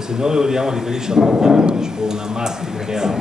che se noi vogliamo riferirci al trattato di Lisbona, a che ha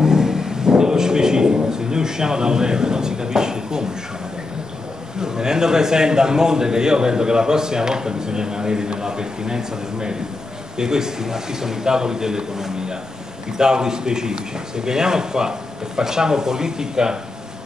dello specifico, se noi usciamo dall'euro non si capisce come usciamo dall'euro. Tenendo presente a monte che io credo che la prossima volta bisogna rimanere nella pertinenza del merito, che questi qui sono i tavoli dell'economia, i tavoli specifici. Se veniamo qua e facciamo politica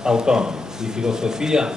autonoma, di filosofia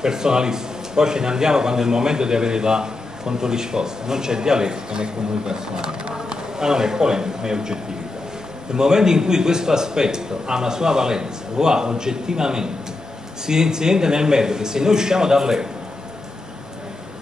personalista, poi ce ne andiamo quando è il momento di avere la controrisposta, non c'è dialettica né comunicazione, ma non è polemica, ma è oggettività. Nel momento in cui questo aspetto ha una sua valenza, lo ha oggettivamente, si insiende nel merito che se noi usciamo dall'Europa,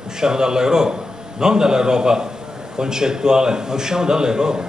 usciamo dall'Europa, non dall'Europa concettuale, ma usciamo dall'Europa,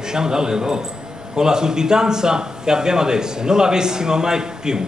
usciamo dall'Europa, con la sudditanza che abbiamo adesso, e non l'avessimo mai più,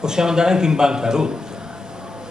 possiamo andare anche in bancarotta.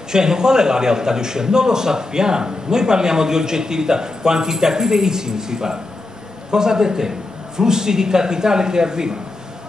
Cioè, qual è la realtà di uscire? Non lo sappiamo. Noi parliamo di oggettività, quantitativissimi si parla. Cosa determina? Flussi di capitale che arrivano.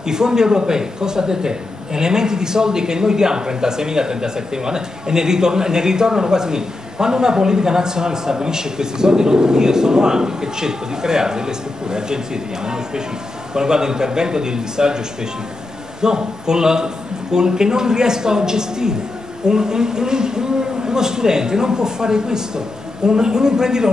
I fondi europei cosa determinano? Elementi di soldi che noi diamo, 36.000, 37.000 e ne, ritorna, ne ritornano quasi niente. Quando una politica nazionale stabilisce questi soldi, io sono anni che cerco di creare delle strutture, agenzie si chiamano specifiche, con riguardo all'intervento del disagio specifico. No, con la, con, che non riesco a gestire. Un, un, un, uno studente non può fare questo, un, imprenditore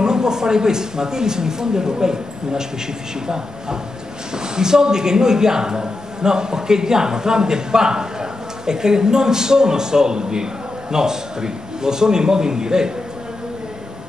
non può fare questo, ma quelli sono i fondi europei di una specificità. I soldi che noi diamo, no, o che diamo tramite banca, e che non sono soldi nostri, lo sono in modo indiretto.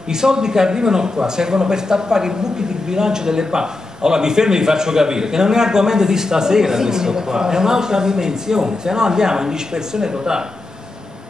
I soldi che arrivano qua servono per tappare i buchi di bilancio delle banche allora mi fermo e vi faccio capire che non è argomento di stasera questo qua, è un'altra dimensione, se no andiamo in dispersione totale,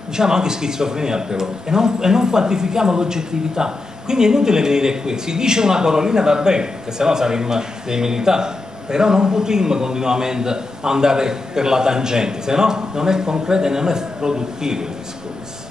diciamo anche schizofrenia altre volte, e non, e non quantifichiamo l'oggettività. Quindi è inutile venire qui, si dice una parolina va bene, che se no saremmo dei militari, però non potremmo continuamente andare per la tangente, se no non è concreto e non è produttivo il discorso.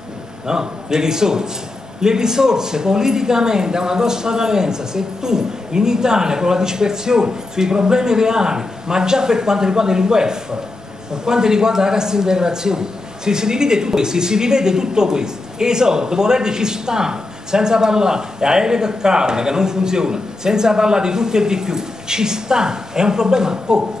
No? Le risorse le risorse politicamente hanno una grossa valenza se tu in Italia con la dispersione sui problemi reali, ma già per quanto riguarda il welfare, per quanto riguarda la cassa integrazione, se si divide tutto questo, se si rivede tutto questo, e vorrei ci stanno, senza parlare. Di aereo che carne che non funziona, senza parlare di tutto e di più, ci sta, è un problema, oh,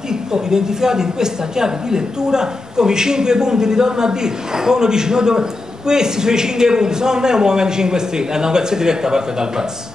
tutto identificato in questa chiave di lettura come i cinque punti ritorno a dire, uno dice noi dobbiamo questi sono i 5 punti, se non è un Movimento 5 Stelle, è una democrazia diretta parte dal basso.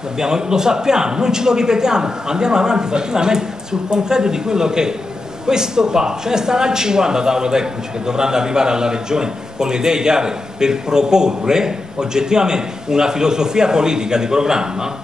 Dobbiamo, lo sappiamo, non ce lo ripetiamo, andiamo avanti fattivamente sul concreto di quello che è. Questo fa, ce ne stanno a 50 tavoli tecnici che dovranno arrivare alla regione con le idee chiare per proporre oggettivamente una filosofia politica di programma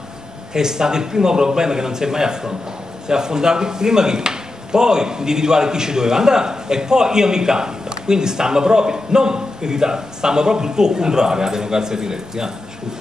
che è stato il primo problema che non si è mai affrontato. Si è affrontato prima chi, poi individuare chi ci doveva andare e poi io mi candido quindi stiamo proprio, non in ritardo, stiamo proprio tutto contrario alla democrazia diretta. Eh? Scusa.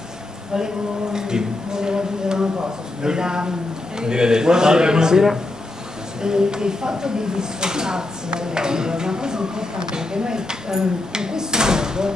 Volevo, volevo dire una cosa, la, Buonasera. Il, il fatto di dissociarsi dall'euro è una cosa importante perché noi um, in questo modo,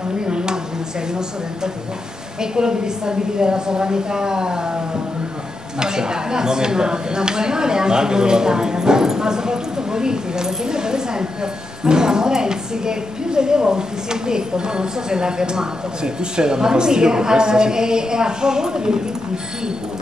almeno immagino sia il nostro tentativo, è quello di ristabilire la sovranità nazionale, nazionale, nazionale anche monetaria, ma soprattutto politica, perché noi per esempio abbiamo Renzi che più delle volte si è detto, ma non so se l'ha fermato, sì, ma lui è, è, è, a favore del TPP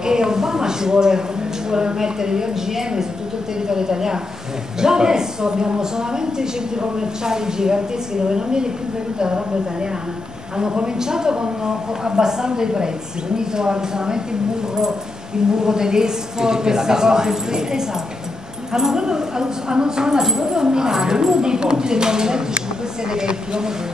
e Obama ci vuole, vuole mettere gli OGM su tutto il territorio italiano. Eh, Già adesso abbiamo solamente i centri commerciali giganteschi dove non viene più venuta la roba italiana hanno cominciato con, abbassando i prezzi, quindi solamente il burro, il burro tedesco, queste cose qui, esatto. Hanno proprio, hanno, sono andati proprio a minare uno dei punti del movimento 5 Stelle che è il chilometro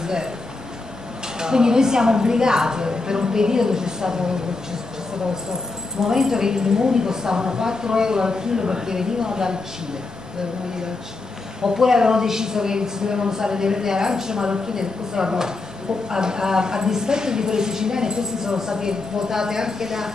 zero. Quindi noi siamo obbligati, per un periodo c'è stato, stato, questo momento che i limoni costavano 4 euro al chilo perché venivano dal Cile, oppure avevano deciso che si dovevano usare le arance marocchine, questo l'hanno a, a, a, dispetto di quelle siciliane, queste sono state votate anche da,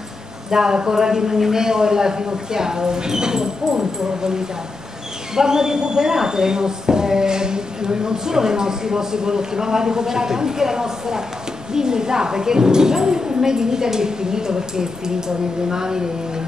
da Corradino Mineo e la Finocchiaro, un punto l'Italia. Vanno recuperate le nostre, non solo le nostre, i nostri prodotti, ma va recuperata anche la nostra dignità, perché già il Made in Italy è finito perché è finito nelle mani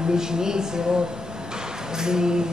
dei, cinesi o dei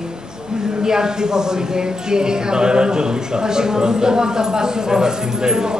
di altri popoli che, che no, ragione, facevano tutto quanto a basso costo.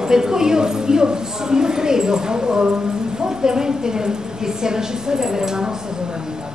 Per cui io, io, io credo fortemente che sia necessario avere la nostra sovranità.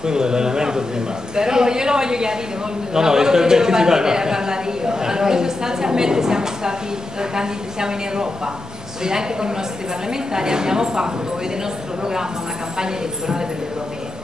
Quello è l'elemento primario. Però io lo voglio chiarire, no, no, il permetti di parlare io. Allora, noi sostanzialmente siamo stati eh, candidati, siamo in Europa, e anche con i nostri parlamentari abbiamo fatto ed è nostro programma una campagna elettorale per le europee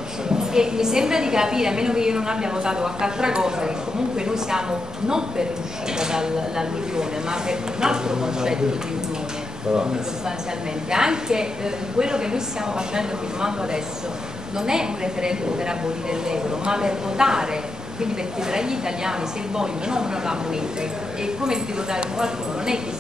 e mi sembra di capire, a meno che io non abbia votato qualche altra cosa, che comunque noi siamo non per l'uscita dal, dall'Unione, ma per un altro concetto di Unione sostanzialmente. Anche eh, quello che noi stiamo facendo, firmando adesso, non è un referendum per abolire l'euro, ma per votare, quindi per chiedere agli italiani se vogliono o non la moneta. E come di votare qualcuno non è che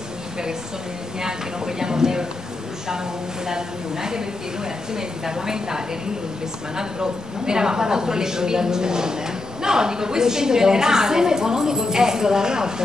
significa che sono neanche non vogliamo l'euro usciamo comunque dall'Unione, anche perché noi altrimenti parlamentari all'Unione che smandato proprio eravamo contro le province. No, dico questo in generale. Il sistema economico gestito eh, dall'altro.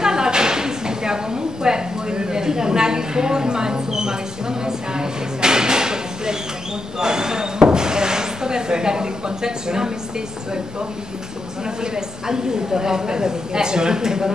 Dall'altro quindi significa comunque dire, una riforma insomma, che secondo me sia, sia molto complessa e molto alta giusto per cercare il concetto sia a me stesso e poi insomma non voleva essere. Aiuto eh.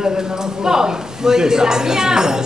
vengono fuori poi la mia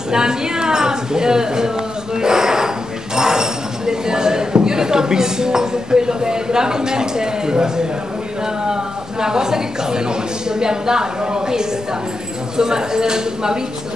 la mia io ritorno su, su quello che probabilmente una, una cosa che ci dobbiamo dare una richiesta insomma eh, Maurizio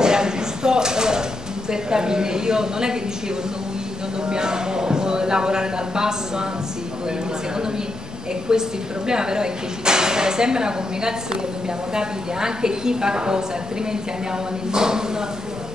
era giusto eh, per capire. Io non è che dicevo noi non dobbiamo eh, lavorare dal basso, anzi secondo me è questo il problema, però è che ci deve essere sempre una comunicazione, dobbiamo capire anche chi fa cosa, altrimenti andiamo nel non,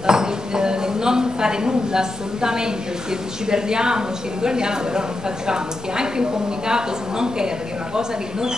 eh, nel non fare nulla assolutamente, perché ci perdiamo, ci ricordiamo, però non facciamo, che anche un comunicato su non care, che è una cosa che noi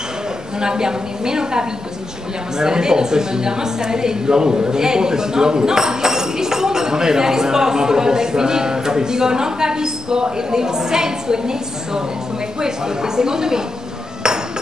non abbiamo nemmeno capito se ci vogliamo stare dentro, se non vogliamo stare dentro. Eh, dico, no, no, ti rispondo perché mi ha risposto, dico non capisco il, senso e il nesso, insomma è questo, perché secondo me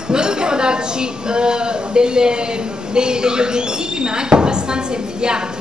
noi dobbiamo darci uh, delle, dei, degli obiettivi ma anche abbastanza immediati,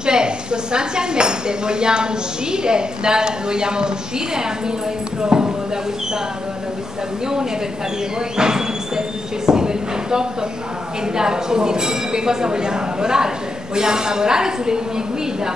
cioè sostanzialmente vogliamo uscire, da, vogliamo uscire almeno entro da questa, da questa riunione per capire poi quali sono gli step successivi del 28 e darci che cosa vogliamo lavorare. Vogliamo lavorare sulle linee guida.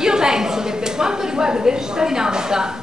Io penso che per quanto riguarda la cittadinanza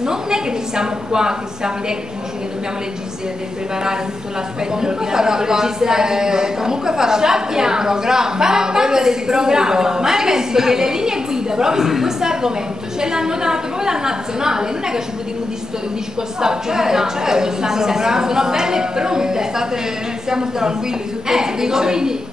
non è che siamo qua, che siamo i tecnici, che dobbiamo legislare, preparare tutto l'aspetto comunque farà legislativo. Comunque farà parte del programma. Farà parte del programma, ma io penso che le linee guida proprio su questo argomento ce l'hanno dato proprio dal nazionale, non è che ci potuto discostare più certo, sostanzialmente, sono belle e pronte. State, siamo tranquilli su questo. Eh, dico, quindi,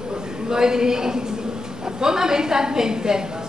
voglio dire, fondamentalmente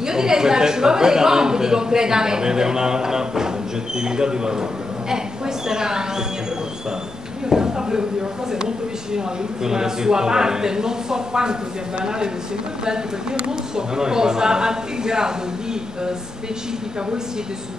io direi di darci proprio dei compiti concretamente. Avere una, una oggettività di valore. Eh, questa era la mia proposta. Io in realtà volevo dire una cosa molto vicino all'ultima sua parte, non so quanto sia banale questo intervento perché io non so no, che cosa, a che grado di uh, specifica voi siete su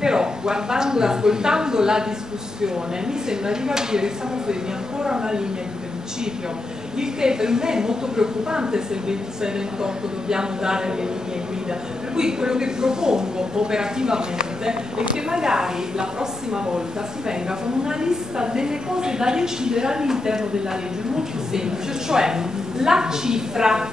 però guardando e ascoltando la discussione mi sembra di capire che siamo fermi ancora una linea di principio. Il che per me è molto preoccupante se il 26-28 dobbiamo dare le linee guida. Per cui quello che propongo operativamente è che magari la prossima volta si venga con una lista delle cose da decidere all'interno della legge, molto semplice, cioè la cifra,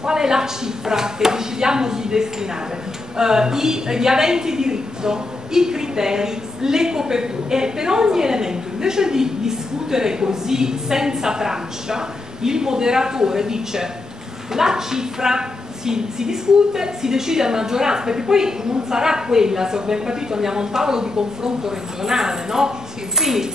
qual è la cifra che decidiamo di destinare, uh, gli aventi diritto, i criteri, le coperture. E per ogni elemento invece di discutere così senza traccia il moderatore dice la cifra si, si, discute, si decide a maggioranza, perché poi non sarà quella, se ho ben capito, andiamo a un tavolo di confronto regionale, no? Quindi,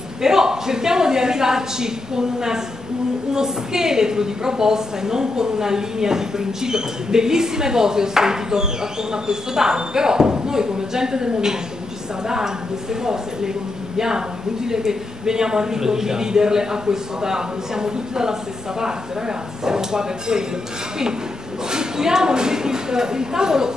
però cerchiamo di arrivarci con una, un, uno scheletro di proposta e non con una linea di principio. Bellissime cose ho sentito attorno a questo tavolo, però noi come gente del movimento sta dando queste cose le condividiamo è inutile che veniamo a ricondividerle a questo tavolo, siamo tutti dalla stessa parte ragazzi, siamo qua per quello. Quindi strutturiamo il, il, il tavolo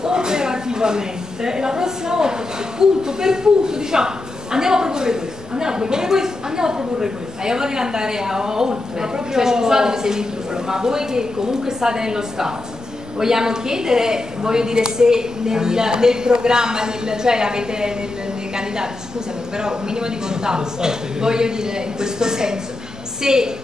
operativamente e la prossima volta punto per punto diciamo andiamo a proporre questo, andiamo a proporre questo, andiamo a proporre questo. Ma io vorrei andare a, a oltre, proprio... cioè, scusatemi se mi intrufono, ma voi che comunque state nello Stato, vogliamo chiedere, voglio dire, se nel, nel programma, nel, cioè avete nel, nei candidati, scusami, però un minimo di contatto, voglio dire in questo senso, se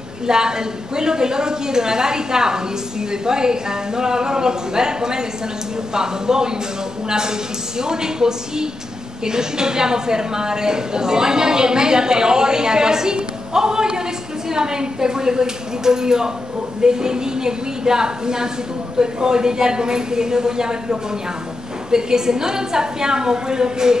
la, quello che loro chiedono ai vari tavoli e poi eh, non la loro volta i vari argomenti che stanno sviluppando vogliono una precisione così che noi ci dobbiamo fermare vogliono guida teorica così o vogliono esclusivamente quello che dico io delle linee guida innanzitutto e poi degli argomenti che noi vogliamo e proponiamo. Perché se noi non sappiamo quello che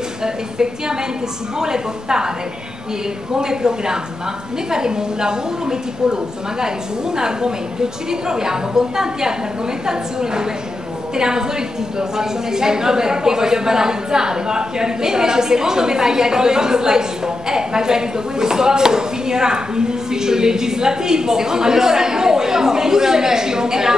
eh, effettivamente si vuole portare eh, come programma, noi faremo un lavoro meticoloso magari su un argomento e ci ritroviamo con tante altre argomentazioni dove teniamo solo il titolo, faccio un esempio perché voglio banalizzare. E invece secondo me va chiarito proprio questo. Eh, va chiarito questo. Questo lavoro finirà in un ufficio legislativo. Secondo allora noi,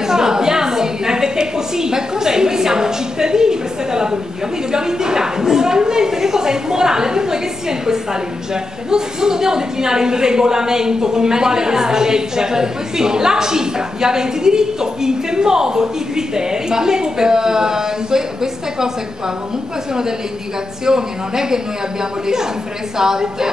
ci dobbiamo, perché è così, cioè noi siamo cittadini prestati alla politica, quindi dobbiamo indicare moralmente che cosa è morale per noi che sia in questa legge. Non, non dobbiamo declinare il regolamento con il quale questa legge. Quindi la cifra, gli aventi diritto, in che modo, i criteri Ma, le coperture. Uh, queste cose qua comunque sono delle indicazioni, non è che noi abbiamo le cifre esatte,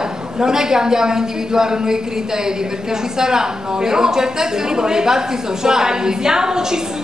non è che andiamo a individuare noi i criteri, perché ci saranno Però, le concertazioni con le parti sociali.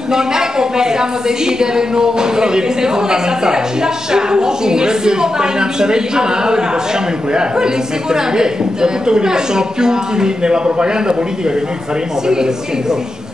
Non è che possiamo decidere noi. Perché se noi stasera ci lasciamo, su nessuno va finanza regionale li possiamo includere. Quelli sicuramente. Cioè, tutto quelli che sono più utili nella propaganda politica che noi faremo per le elezioni prossime.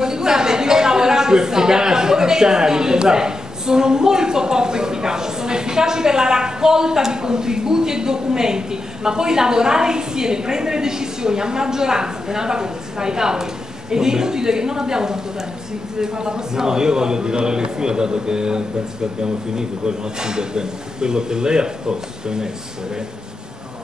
Più efficaci, esatto. sono molto poco efficaci, sono efficaci per la raccolta di contributi e documenti, ma poi lavorare insieme, prendere decisioni a maggioranza, Renata come si fa i tavoli, ed è inutile che non abbiamo tanto tempo, si, si deve fare la prossima No, io voglio tirare le fila dato che penso che abbiamo finito poi il nostro intervento. Quello che lei ha posto in essere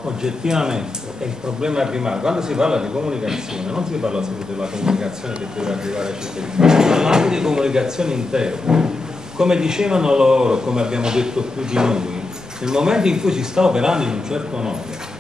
oggettivamente è il problema rimane. Quando si parla di comunicazione non si parla solo della comunicazione che deve arrivare ai cittadini, ma anche di comunicazione interna. Come dicevano loro, come abbiamo detto più di noi, nel momento in cui si sta operando in un certo modo,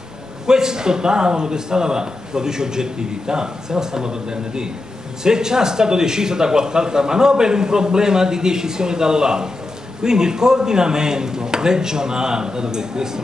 questo tavolo che sta lavorando produce oggettività, se no stiamo perdendo tempo. Se già stato deciso da qualche altra, ma non per un problema di decisione dall'alto, quindi il coordinamento regionale, dato che questo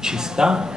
ci sta,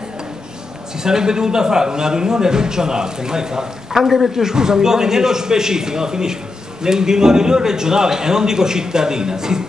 si sarebbe dovuta fare una riunione regionale che mai fatta. Anche perché scusami. Dove nello specifico, no, finisco, nel, di una riunione regionale e non dico cittadina, si,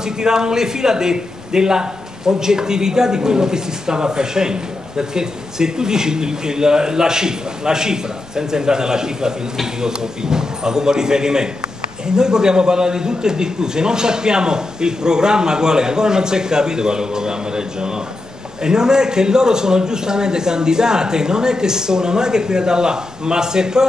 si tiravano le fila de, della oggettività di quello che si stava facendo. Perché se tu dici il, la cifra, la cifra, senza entrare nella cifra di filosofia, ma come riferimento, e noi vogliamo parlare di tutto e di più, se non sappiamo il programma qual è, ancora non si è capito qual è il programma regionale. E non è che loro sono giustamente candidate, non è che sono, non è che qui da là, ma se poi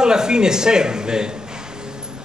alla fine serve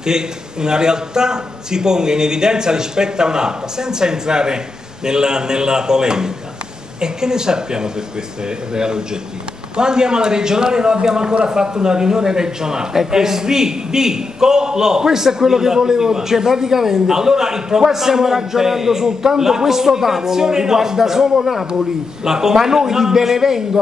che una realtà si ponga in evidenza rispetto a un'altra, senza entrare nella, nella polemica, e che ne sappiamo per queste reali oggettive? Quando andiamo alla regionale non abbiamo ancora fatto una riunione regionale. E questo, è ridicolo. Questo è quello che volevo, cioè praticamente. Allora, qua stiamo ragionando soltanto questo tavolo riguarda nostra, solo Napoli, ma noi di Benevento,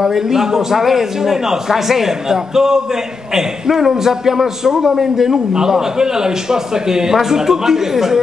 Avellino, Salerno, Caserta, dove è? Noi non sappiamo assolutamente nulla. Allora quella è la risposta che Ma su tutti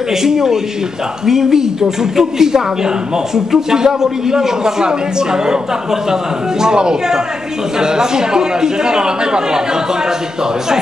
eh, signori vi invito su tutti i tavoli, su tutti i tavoli di discussione. una volta porta avanti. Una volta la sua generale non ha mai parlato, è un contraddittorio. Cioè,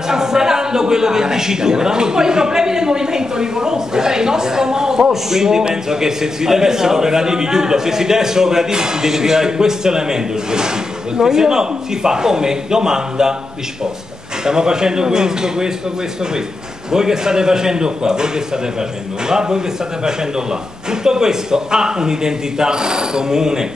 sta sparando quello che dici tu. Poi i problemi del movimento li conosco, cioè il nostro modo. Posso? Quindi penso che se si deve essere operativi, chiudo, se si deve essere operativi si deve tirare questo elemento oggettivo, perché se no si fa come domanda-risposta. Stiamo facendo questo, questo, questo, questo voi che state facendo qua, voi che state facendo là, voi che state facendo là. Tutto questo ha un'identità comune,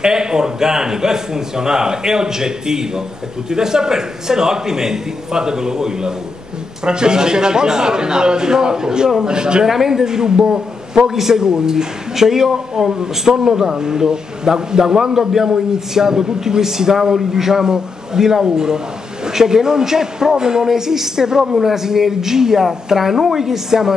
è organico, è funzionale, è oggettivo e tutti resta appresso, se no altrimenti fatevelo voi il lavoro. Francesco, c'era no, io veramente vi rubo pochi secondi, cioè io ho, sto notando da, da quando abbiamo iniziato tutti questi tavoli diciamo, di lavoro cioè che non c'è proprio, non esiste proprio una sinergia tra noi che stiamo a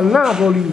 Napoli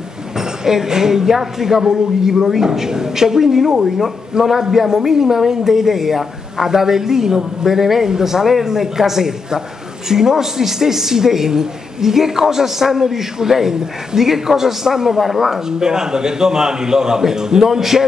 e, e gli altri capoluoghi di provincia, cioè quindi noi no, non abbiamo minimamente idea ad Avellino, Benevento, Salerno e Caserta sui nostri stessi temi. Di che cosa stanno discutendo, di che cosa stanno parlando. Sperando che domani loro abbiano... Non c'è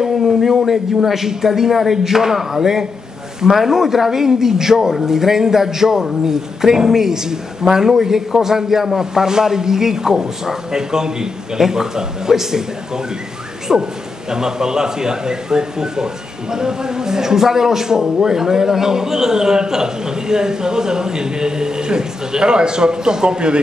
un'unione di una cittadina regionale ma noi tra 20 giorni, 30 giorni, 3 mesi, ma noi che cosa andiamo a parlare di che cosa? E con chi? Che è Ecco, l'importante. no? questo è. Con chi? Stop. Stiamo a parlare sia eh, po' più forte. Ma devo fare uno scherzo. Scusate lo sfogo, eh, ma era- No, quello della realtà, una cosa non io che Però è soprattutto un compito dei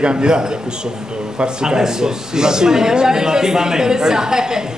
candidati a questo punto, farsi Adesso carico. sì, Ma sì, relativamente.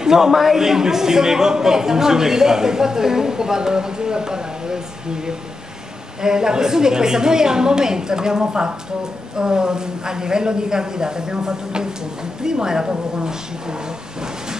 No, ma è- troppo la No, funzione diverte il fatto che comunque parlo, continuo a parlare, spiego. Eh, la questione è questa, noi al momento abbiamo fatto, ehm, a livello di candidati, abbiamo fatto due incontri, il primo era proprio conoscitivo,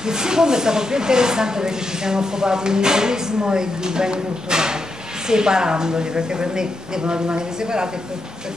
il secondo è stato più interessante perché ci siamo occupati di turismo e di beni culturali, separandoli, perché per me devono rimanere separati e per, per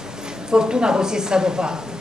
fortuna così è stato fatto.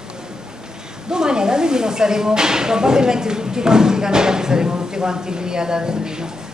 Domani ad Avellino saremo, probabilmente tutti quanti i candidati saremo tutti quanti lì ad Avellino.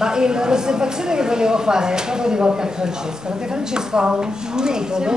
Ma il- l'osservazione che volevo fare è proprio rivolta a Francesco, perché Francesco ha un metodo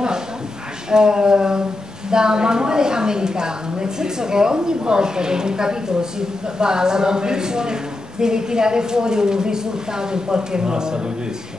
eh, da manuale americano, nel senso che ogni volta che un capitolo si va alla conclusione deve tirare fuori un risultato in qualche modo.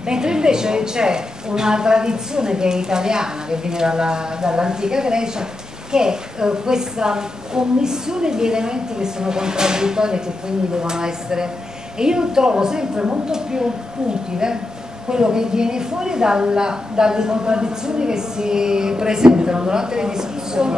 Mentre invece c'è una tradizione che è italiana, che viene dalla- dall'antica Grecia, che è eh, questa commissione di elementi che sono contraddittori e che quindi devono essere... E io trovo sempre molto più utile quello che viene fuori dalla- dalle contraddizioni che si presentano durante le discussioni,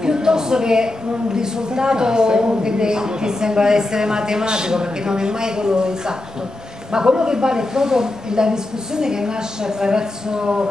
piuttosto che un risultato che, de- che sembra essere matematico, perché non è mai quello esatto, ma quello che vale è proprio la discussione che nasce attraverso,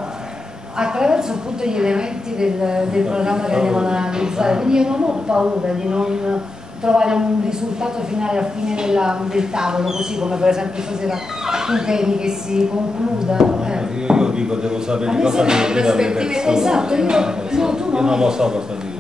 attraverso appunto gli elementi del, del programma che ad analizzare. Quindi io non ho paura di non trovare un risultato finale alla fine della- del tavolo, così come per esempio stasera tu temi che si concluda. eh. Io, io dico, devo sapere me cosa devo dire alle persone. Esatto, io- no, tu Io non- non lo so cosa dire.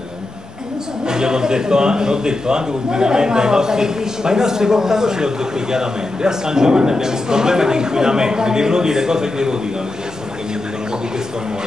Eh, lo so, gliel'ho detto, an- detto anche pubblicamente ai nostri, ma i nostri portavoci l'ho detto chiaramente, a San Giovanni abbiamo un problema di inquinamento, devono dire cosa che devo dire alle persone che mi dicono di che sto morendo.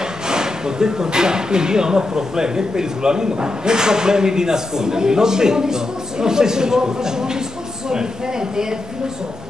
L'ho detto già, quindi io non ho problemi né per sulla lingua né problemi di nascondermi, l'ho facevo un detto. discorso, io facevo, facevo un discorso Eh. differente, era filosofico.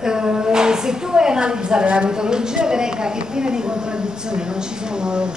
Eh, se tu vai a analizzare la mitologia greca è piena di contraddizioni, non ci sono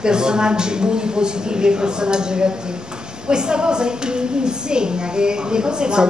personaggi buoni positivi e personaggi cattivi. Questa cosa in- insegna che le cose vanno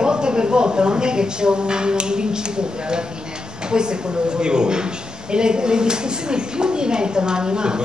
volta per volta, non è che c'è un, un vincitore alla fine, questo è quello che voi? dire. E le, le discussioni più diventano animate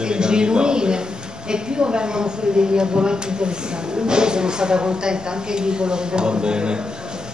e genuine e più vengono fuori degli argomenti interessanti. Quindi io sono stata contenta anche di quello che Va abbiamo bene,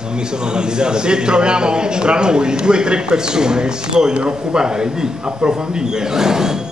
non mi sono candidato. Se troviamo tra noi due o tre persone che si vogliono occupare di approfondire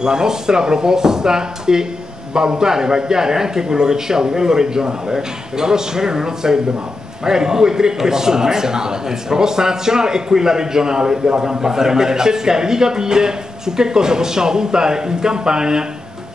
la nostra proposta e valutare, vagliare anche quello che c'è a livello regionale, per la prossima riunione non sarebbe male. Magari due o tre persone, nazionale, eh, proposta nazionale e quella regionale della Per campagna, per relazione. cercare di capire su che cosa possiamo puntare in campagna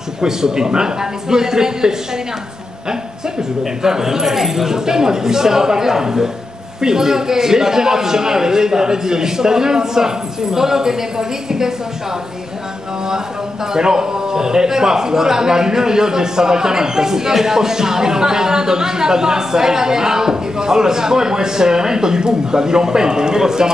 su questo tema. Parli solo Due o del tre persone. cittadinanza. Eh? Sempre su Eh, proprio nel merito. il tema di cui stiamo parlando. Quindi, Solo che- legge nazionale del reddito di cittadinanza, Solo che le politiche sociali hanno affrontato però eh, però qua la, la riunione di oggi è stata chiamata su è possibile un reddito di cittadinanza regionale. Allora, siccome può essere elemento di punta, dirompente, che noi portiamo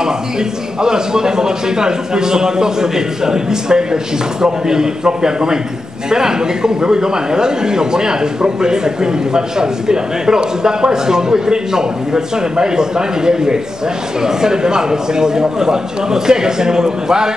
avanti, allora si potrebbe concentrare su questo piuttosto che disperderci su troppi, troppi argomenti. Sperando che comunque voi domani ad Avellino poniate il problema e quindi vi facciate spiegare. Però se da qua escono due o tre nomi di persone che magari portano anche idee diverse, eh, sarebbe male che se ne vogliono occupare. Chi è che se ne vuole occupare?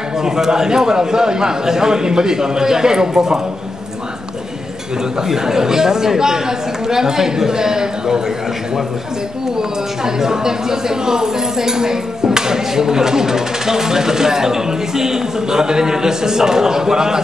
Andiamo per alzare di mano, se no mi dite, chi è che non può fare? Io Silvana sicuramente se tu eh, stai sul terzo settore sei mezzo Dovrebbe venire 2,60, 40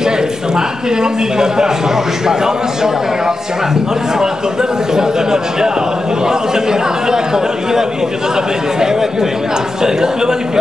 Certo, ma anche che non mi incontrate, no? Sparo, missione relazionale. Non siamo il problema che siamo da Ciao, non sappiamo che lo sapete. Cioè, che dobbiamo di più?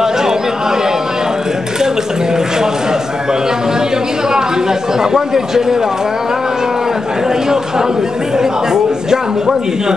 C'è questa abbiamo un attimino di Ma quanto è generale? Allora io per per Ah, oh, Gianni, quanto è il tuo?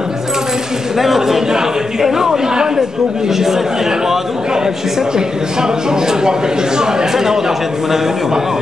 Eh no, di quanto è il tuo ufficio? Eh, ci sente? Se una volta c'è una riunione, no?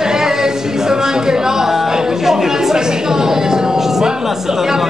Eh, ci sono anche loro. C'è un articolo- Guarda se abbiamo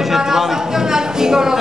tornano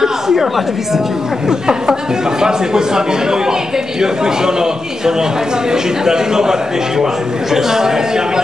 preparato anche un articolo A parte questo, io qui sono, sono cittadino partecipante, cioè siamo in.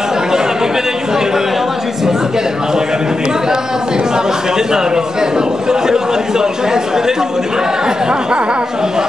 Ma soldi, non viene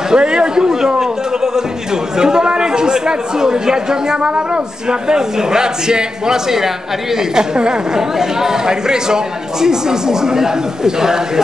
Eh, io chiudo, dignitoso. chiudo la registrazione, ci aggiorniamo alla prossima, bene? Grazie, buonasera, arrivederci. Hai ripreso? Sì, sì, sì, sì.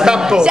Tappo.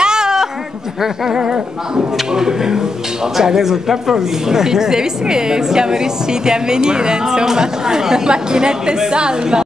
Cioè, adesso sta pronto. Sì, ci sei visto che siamo riusciti a venire, insomma, macchinetta e salva.